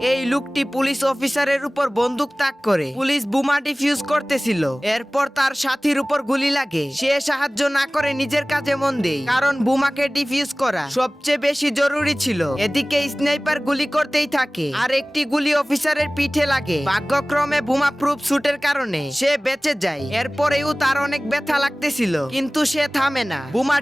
এই লোকটি পুলিশ অফিসারের উপর বন্দুক তাক করে। পুলিশ বোমা ডিফিউজ করতেছিল। এরপর তার সাথীর উপর গুলি লাগে। সে সাহায্য না করে নিজের কাজে মন দেয়, কারণ বোমাকে ডিফিউজ করা সবচেয়ে বেশি জরুরি ছিল। এদিকে স্নাইপার গুলি করতেই থাকে, আর একটি গুলি অফিসারের পিঠে লাগে। ভাগ্যক্রমে বোমা প্রুফ শুটের কারণে সে বেঁচে যায়। এরপরেও তার অনেক ব্যথা লাগতেছিল, কিন্তু সে থামে না। বোমা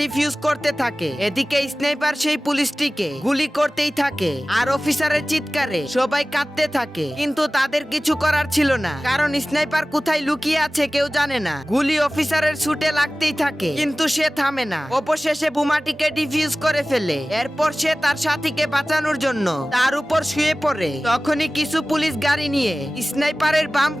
ডিফিউজ করতে থাকে। এদিকে স্নাইপার সেই পুলিশটিকে গুলি করতেই থাকে, আর অফিসারের চিৎকারে সবাই কাঁদতে থাকে। কিন্তু তাদের কিছু করার ছিল না। কারণ স্নাইপার কোথায় লুকিয়ে আছে কেউ জানে না। গুলি অফিসারের শুটে লাগতেই থাকে। কিন্তু সে থামে না। অবশেষে বোমাটিকে ডিফিউজ করে ফেলে। এরপর সে তার সাথীকে বাঁচানোর জন্য তার উপর শুয়ে পড়ে। তখনই কিছু পুলিশ গাড়ি নিয়ে স্নাইপারের বাম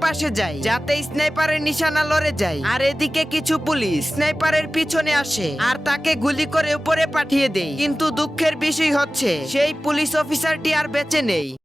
পাশে যায়, যাতে স্নাইপারের নিশানা লড়ে যায়। আর এদিকে কিছু পুলিশ স্নাইপারের পিছনে আসে আর তাকে গুলি করে উপরে পাঠিয়ে দেয়। কিন্তু দুঃখের বিষয় হচ্ছে, সেই পুলিশ অফিসারটি আর বেঁচে নেই।